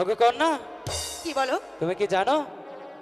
ওকে কন্যা। কি বলো? তুমি কি জানো?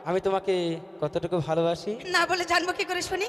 আমি তোমাকে কতটুকু ভালোবাসি? না বলে জানব কি করে শুনি?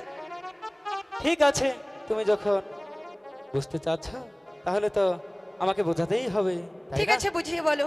ঠিক আছে তুমি যখন বুঝতে চাচ্ছ তাহলে তো আমাকে বোঝাতেই হবে ঠিক আছে বুঝিয়ে বলো।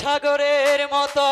সাগরের মতো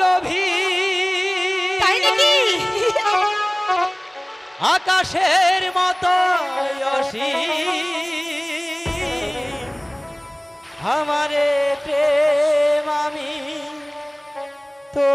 গভীর। তাই নাকি? আকাশের মতো আমারে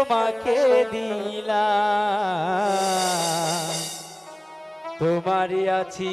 তোমাকে দিলাম। তোমারই আছি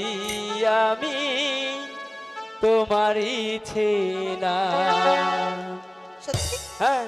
আমি তোমারই ছিলাম হ্যাঁ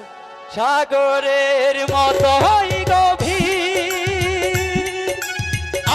সাগরের মতোই গভীর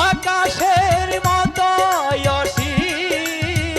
আকাশের মতোই অসীম।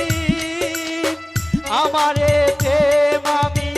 আমারে প্রেম আমি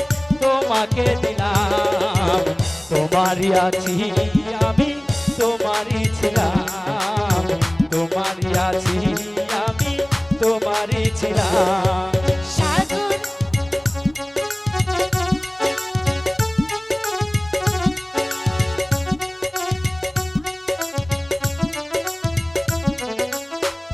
তোমাকে আছি। আমি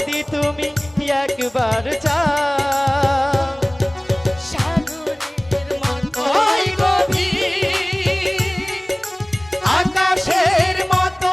যদি তুমি একবার চাও। আকাশের মতো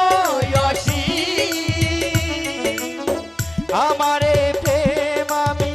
আমারে প্রেম আমি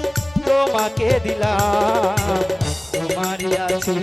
তোমাকে দিলাম। তোমারই আছি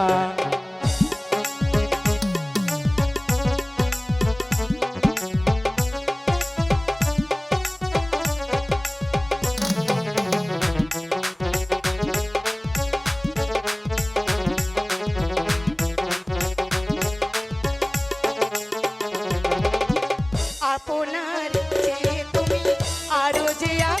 আপনার তুমি যে তুমি আরও যে আজ।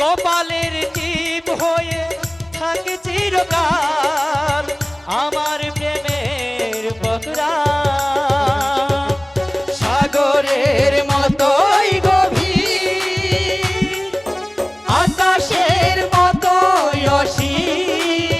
কপালের জীব হয়ে থাকে চিরকাল। সাগরের মতোই গভীর আকাশের মতোই অসীম।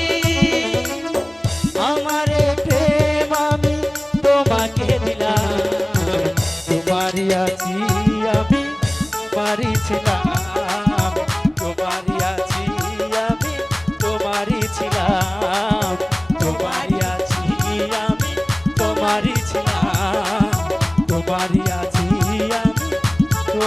আমার প্রেম আমি তোমাকে দিলাম তোমারই আমি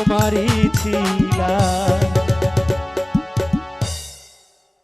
আছি ছিলাম